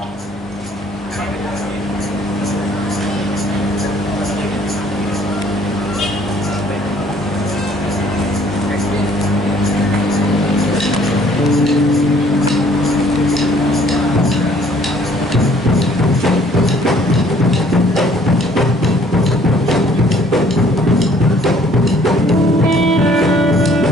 month.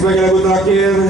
sebagai lagu terakhir.